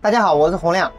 大家好，我是洪亮。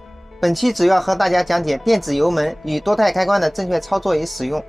本期主要和大家讲解电子油门与多态开关的正确操作与使用。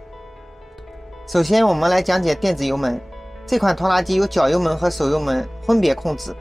首先，我们来讲解电子油门。这款拖拉机有脚油门和手油门分别控制，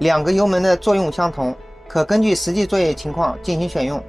两个油门的作用相同，可根据实际作业情况进行选用。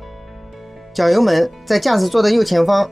脚油门在驾驶座的右前方，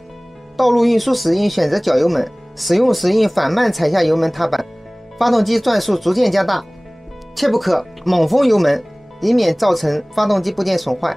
道路运输时应选择脚油门，使用时应缓慢踩下油门踏板，发动机转速逐渐加大，切不可猛封油门。以免造成发动机部件损坏。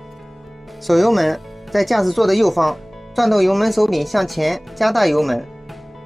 手油门在驾驶座的右方，转动油门手柄向前加大油门，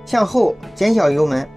向后减小油门。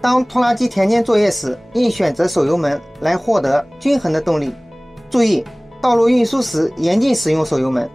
当拖拉机田间作业时，应选择手油门来获得均衡的动力。注意，道路运输时严禁使用手油门。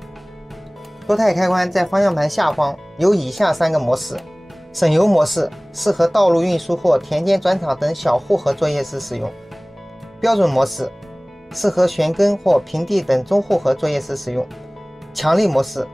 多态开关在方向盘下方有以下三个模式：省油模式适合道路运输或田间转场等小负荷作业时使用；标准模式。适合悬根或平地等中负荷作业时使用。强力模式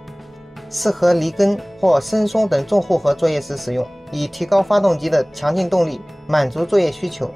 适合犁根或深松等重负荷作业时使用，以提高发动机的强劲动力，满足作业需求。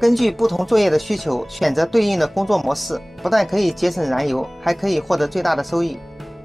根据不同作业的需求，选择对应的工作模式，不但可以节省燃油，还可以获得最大的收益。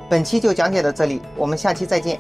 本期就讲解到这里，我们下期再见。